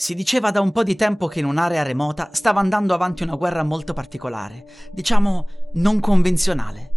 Si diceva da un po' di tempo che in un'area remota stava andando avanti una guerra molto particolare, diciamo non convenzionale.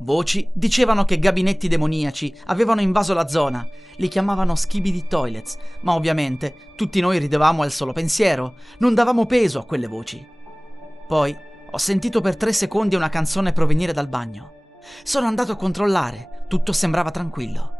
Voci dicevano che gabinetti demoniaci avevano invaso la zona, li chiamavano skibidi toilets, ma ovviamente tutti noi ridevamo al solo pensiero, non davamo peso a quelle voci. Poi ho sentito per tre secondi una canzone provenire dal bagno. Sono andato a controllare, tutto sembrava tranquillo.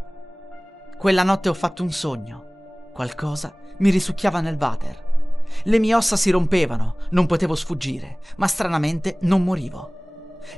Quella notte ho fatto un sogno. Qualcosa mi risucchiava nel water. Le mie ossa si rompevano, non potevo sfuggire, ma stranamente non morivo.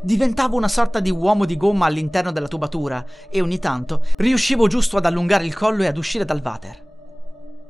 Diventavo una sorta di uomo di gomma all'interno della tubatura e ogni tanto riuscivo giusto ad allungare il collo e ad uscire dal water.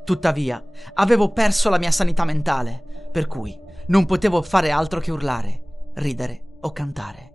Tuttavia, avevo perso la mia sanità mentale, per cui non potevo fare altro che urlare, ridere o cantare.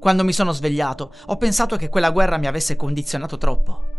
Quando mi sono svegliato, ho pensato che quella guerra mi avesse condizionato troppo.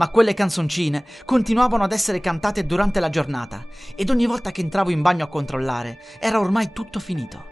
Ma quelle canzoncine continuavano ad essere cantate durante la giornata ed ogni volta che entravo in bagno a controllare era ormai tutto finito.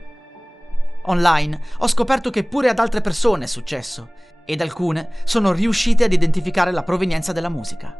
Online ho scoperto che pure ad altre persone è successo ed alcune sono riuscite ad identificare la provenienza della musica.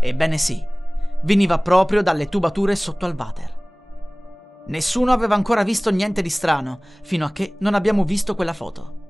Ebbene sì, veniva proprio dalle tubature sotto al water. Nessuno aveva ancora visto niente di strano fino a che non abbiamo visto quella foto.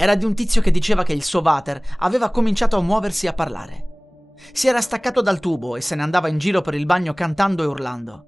Era di un tizio che diceva che il suo water aveva cominciato a muoversi e a parlare. Si era staccato dal tubo e se ne andava in giro per il bagno cantando e urlando.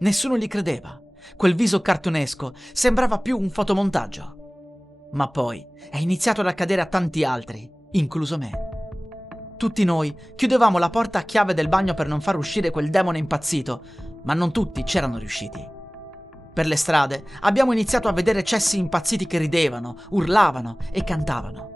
Nessuno gli credeva. Quel viso cartonesco sembrava più un fotomontaggio. Ma poi è iniziato ad accadere a tanti altri, incluso me. Tutti noi chiudevamo la porta a chiave del bagno per non far uscire quel demone impazzito, ma non tutti c'erano riusciti. Per le strade abbiamo iniziato a vedere cessi impazziti che ridevano, urlavano e cantavano.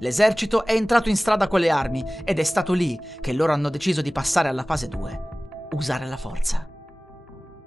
L'esercito è entrato in strada con le armi ed è stato lì che loro hanno deciso di passare alla fase 2, usare la forza.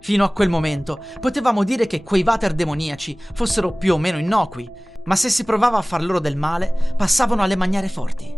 Fino a quel momento potevamo dire che quei vater demoniaci fossero più o meno innocui, ma se si provava a far loro del male, passavano alle maniere forti.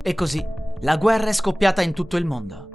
E così la guerra è scoppiata in tutto il mondo.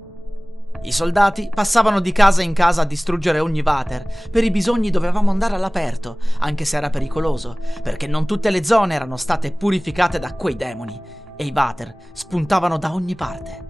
I soldati passavano di casa in casa a distruggere ogni vater. Per i bisogni dovevamo andare all'aperto, anche se era pericoloso, perché non tutte le zone erano state purificate da quei demoni e i vater spuntavano da ogni parte.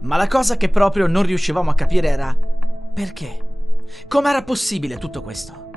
Ma la cosa che proprio non riuscivamo a capire era perché? Com'era possibile tutto questo?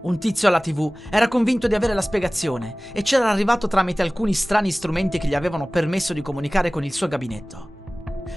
Un tizio alla tv era convinto di avere la spiegazione e c'era arrivato tramite alcuni strani strumenti che gli avevano permesso di comunicare con il suo gabinetto.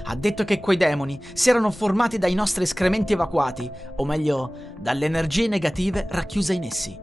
Ha detto che quei demoni si erano formati dai nostri escrementi evacuati, o meglio, dalle energie negative racchiuse in essi.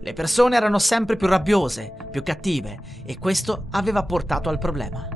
Le persone erano sempre più rabbiose, più cattive, e questo aveva portato al problema.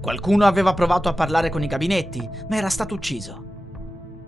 Qualcuno aveva provato a parlare con i gabinetti, ma era stato ucciso.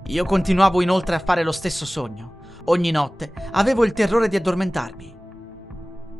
Io continuavo inoltre a fare lo stesso sogno. Ogni notte avevo il terrore di addormentarmi.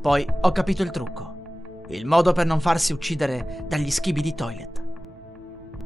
Poi ho capito il trucco. Il modo per non farsi uccidere dagli schibi di toilet.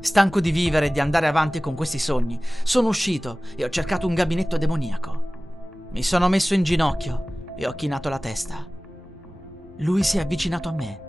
Stanco di vivere e di andare avanti con questi sogni, sono uscito e ho cercato un gabinetto demoniaco. Mi sono messo in ginocchio e ho chinato la testa. Lui si è avvicinato a me,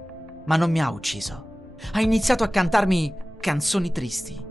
ma non mi ha ucciso. Ha iniziato a cantarmi canzoni tristi.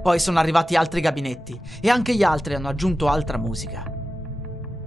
Poi sono arrivati altri gabinetti e anche gli altri hanno aggiunto altra musica.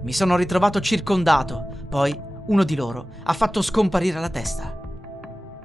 Mi sono ritrovato circondato, poi uno di loro ha fatto scomparire la testa.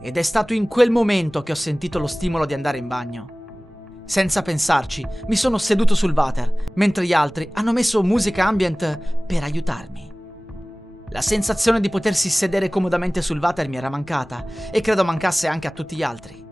Ed è stato in quel momento che ho sentito lo stimolo di andare in bagno. Senza pensarci, mi sono seduto sul water, mentre gli altri hanno messo musica ambient per aiutarmi. La sensazione di potersi sedere comodamente sul water mi era mancata e credo mancasse anche a tutti gli altri.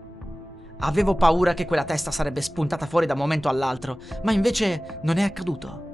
Avevo paura che quella testa sarebbe spuntata fuori da un momento all'altro, ma invece non è accaduto.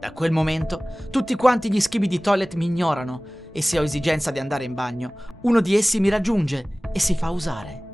Da quel momento, tutti quanti gli schibi di toilet mi ignorano e se ho esigenza di andare in bagno, uno di essi mi raggiunge e si fa usare.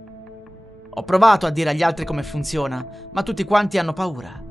Ho provato a dire agli altri come funziona, ma tutti quanti hanno paura.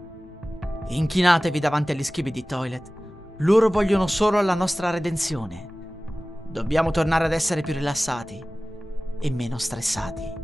Inchinatevi davanti agli schivi di toilet. Loro vogliono solo la nostra redenzione. Dobbiamo tornare ad essere più rilassati e meno stressati.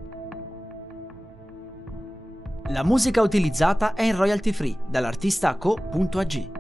La musica utilizzata è in royalty free dall'artista co.ag.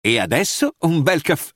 E adesso un bel caffè